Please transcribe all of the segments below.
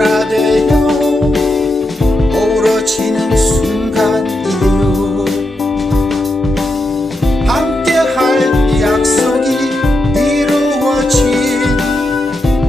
변화되요. 어우러지는 순간이요. 함께할 약속이 이루어진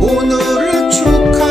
오늘을 축하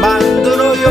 만들어요.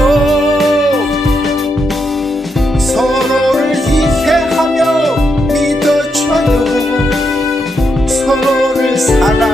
서로를 이해하며 믿어줘요. 서로를 사랑